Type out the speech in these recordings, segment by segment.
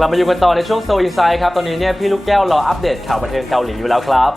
ลับมาอยู่กันต่อในช่วงโซอินไซด์ครับตอนนี้เนี่ยพี่ลูกแก้วรออัปเดตข่าวบันเทิงเกาหลีอยู่แล้วครับ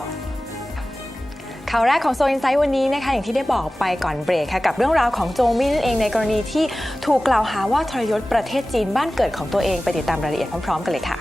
ข่าวแรกของโซอินไซต์วันนี้นะคะอย่างที่ได้บอกไปก่อนเบรกค่ะกับเรื่องราวของโจมินนั่นเองในกรณีที่ถูกกล่าวหาว่าทรยศประเทศจีนบ้านเกิดของตัวเองไปติดตามรายละเอียดพร้อม ๆ กันเลยค่ะ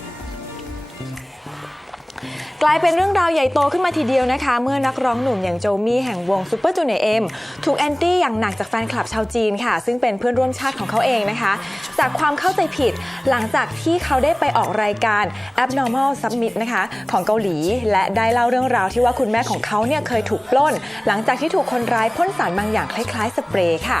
กลายเป็นเรื่องราวใหญ่โตขึ้นมาทีเดียวนะคะ เมื่อนักร้องหนุ่มอย่างโจมี่แห่งวงซูเปอร์จูเนียร์เอ็มถูกแอนตี้อย่างหนักจากแฟนคลับชาวจีนค่ะ ซึ่งเป็นเพื่อนร่วมชาติของเขาเองนะคะ จากความเข้าใจผิดหลังจากที่เขาได้ไปออกรายการ Abnormal Summit นะคะของเกาหลี และได้เล่าเรื่องราวที่ว่าคุณแม่ของเขาเนี่ยเคยถูกปล้น หลังจากที่ถูกคนร้ายพ่นสารบางอย่างคล้ายๆสเปรย์ค่ะ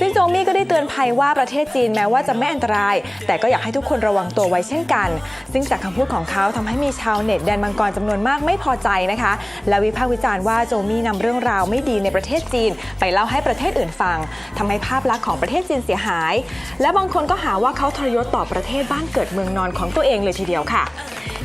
ซึ่งโจมี่ก็ได้เตือนภัยว่าประเทศจีนแม้ว่าจะไม่อันตราย แต่ก็อยากให้ทุกคนระวังตัวไว้เช่นกัน ซึ่งจากคำพูดของเขาทำให้มีชาวาวเน็ตแดนมังกรจำนวนมากไม่พอใจนะคะ และวิพากษ์วิจารณ์ว่าโจมี่นำเรื่องราวไม่ดีในประเทศจีน ไปเล่าให้ประเทศอื่นฟังทำให้ภาพลักษณ์ของประเทศจีนเสียหาย และบางคนก็หาว่าเขาทรยศต่อประเทศบ้านเกิดเมืองนอนของตัวเองเลยทีเดียวค่ะ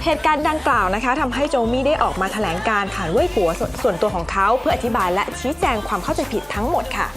เหตุการณ์ดังกล่าวนะคะทำให้โจมี่ได้ออกมาแถลงการผ่านเว่ยปัวส่วนตัวของเขา เพื่ออธิบายและชี้แจงความเข้าใจผิดทั้งหมดค่ะ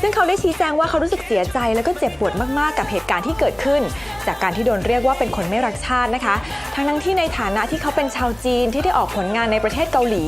ซึ่งเขาได้ชี้แจงว่าเขารู้สึกเสียใจแล้วก็เจ็บปวดมากๆ กับเหตุการณ์ที่เกิดขึ้น จากการที่โดนเรียกว่าเป็นคนไม่รักชาตินะคะ ทั้งนั้นที่ในฐานะที่เขาเป็นชาวจีนที่ได้ออกผลงานในประเทศเกาหลี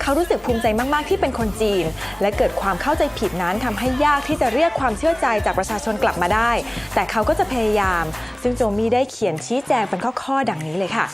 เขารู้สึกภูมิใจมากๆที่เป็นคนจีน และเกิดความเข้าใจผิดนั้นทำให้ยากที่จะเรียกความเชื่อใจจากประชาชนกลับมาได้ แต่เขาก็จะพยายาม ซึ่งโจมี่ได้เขียนชี้แจงเป็นข้อๆดังนี้เลยค่ะ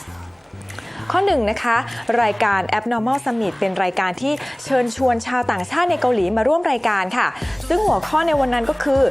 ข้อ1นงนะคะ รายการ Abnormal Summit เป็นรายการที่เชิญชวนชาวต่างชาติในเกาหลีมาร่วมรายการค่ะ ซึ่งหัวข้อในวันนั้นก็คือ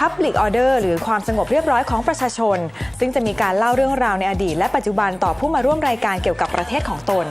Public Order หรือความสงบเรียบร้อยของประชาชน ซึ่งจะมีการเล่าเรื่องราวในอดีต และปัจจุบันต่อผู้มาร่วมรายการเกี่ยวกับประเทศของตน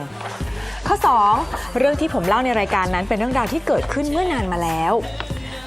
ข้อ 2 เรื่องที่ผมเล่าในรายการนั้นเป็นเรื่องราวที่เกิดขึ้นเมื่อนานมาแล้ว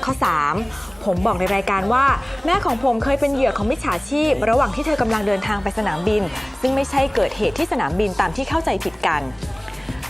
ข้อ 3 ผมบอกในรายการว่า แม่ของผมเคยเป็นเหยื่อของมิจฉาชีพ ระหว่างที่เธอกำลังเดินทางไปสนามบิน ซึ่งไม่ใช่เกิดเหตุที่สนามบินตามที่เข้าใจผิดกัน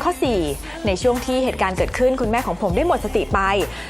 ข้อ 4 ในช่วงที่เหตุการณ์เกิดขึ้นคุณแม่ของผมได้หมดสติไป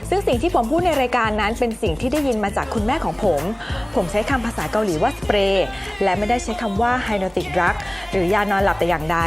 ซึ่งสิ่งที่ผมพูดในรายการนั้นเป็นสิ่งที่ได้ยินมาจากคุณแม่ของผม ผมใช้คำภาษาเกาหลีว่าสเปรย์และไม่ได้ใช้คำว่าไฮโนติกดรักหรือยานอนหลับแต่อย่างใด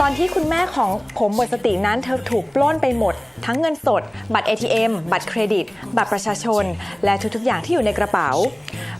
ตอนที่คุณแม่ของผมหมดสตินั้นเธอถูกปล้นไปหมด ทั้งเงินสด บัตร ATM บัตรเครดิต บัตรประชาชน และทุกๆอย่างที่อยู่ในกระเป๋า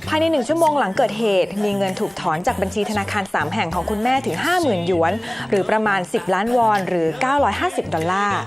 ภายในหนึ่งชั่วโมงหลังเกิดเหตุ มีเงินถูกถอนจากบัญชีธนาคาร 3 แห่งของคุณแม่ถึง 50,000หยวน หรือประมาณ 10 ล้านวอน หรือ 950 ดอลลาร์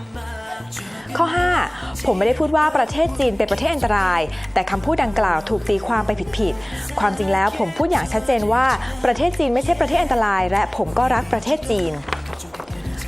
ข้อ 5 ผมไม่ได้พูดว่าประเทศจีนเป็นประเทศอันตราย แต่คำพูดดังกล่าวถูกตีความไปผิดๆ ความจริงแล้วผมพูดอย่างชัดเจนว่าประเทศจีนไม่ใช่ประเทศอันตราย และผมก็รักประเทศจีน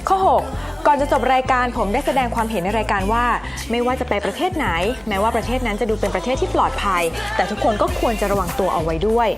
ข้อ 6 ก่อนจะจบรายการผมได้แสดงความเห็นในรายการว่า ไม่ว่าจะไปประเทศไหน แม้ว่าประเทศนั้นจะดูเป็นประเทศที่ปลอดภัย แต่ทุกคนก็ควรจะระวังตัวเอาไว้ด้วย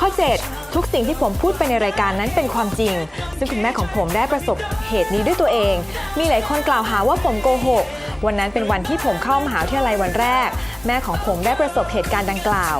ข้อ 7 ทุกสิ่งที่ผมพูดไปในรายการนั้นเป็นความจริง ซึ่งคุณแม่ของผมได้ประสบเหตุนี้ด้วยตัวเอง มีหลายคนกล่าวหาว่าผมโกหก วันนั้นเป็นวันที่ผมเข้ามหาวิทยาลัยวันแรก แม่ของผมได้ประสบเหตุการณ์ดังกล่าว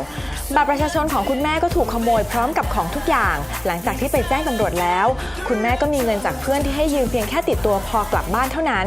บัตรประชาชนของคุณแม่ก็ถูกขโมยพร้อมกับของทุกอย่าง หลังจากที่ไปแจ้งตำรวจแล้ว คุณแม่ก็มีเงินจากเพื่อนที่ให้ยืมเพียงแค่ติดตัวพอกลับบ้านเท่านั้น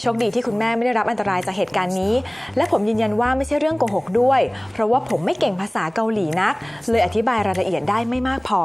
โชคดีที่คุณแม่ไม่ได้รับอันตรายจากเหตุการณ์นี้ และผมยืนยันว่าไม่ใช่เรื่องโกหกด้วย เพราะว่าผมไม่เก่งภาษาเกาหลีนัก เลยอธิบายรายละเอียดได้ไม่มากพอ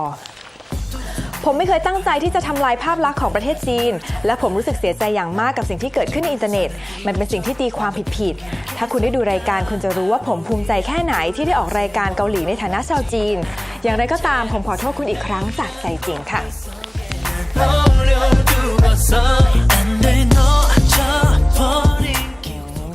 ผมไม่เคยตั้งใจที่จะทำลายภาพลักษณ์ของประเทศจีน และผมรู้สึกเสียใจอย่างมากกับสิ่งที่เกิดขึ้นในอินเทอร์เน็ต มันเป็นสิ่งที่ตีความผิดๆถ้าคุณได้ดูรายการคุณจะรู้ว่าผมภูมิใจแค่ไหนที่ได้ออกรายการเกาหลีในฐานะชาวจีน อย่างไรก็ตามผมขอโทษคุณอีกครั้งจากใจจริงค่ะ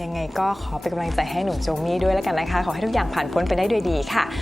ยังไงก็ขอเป็นกำลังใจให้หนุ่มโจมี่ด้วยแล้วกันนะคะ ขอให้ทุกอย่างผ่านพ้นไปได้ด้วยดีค่ะ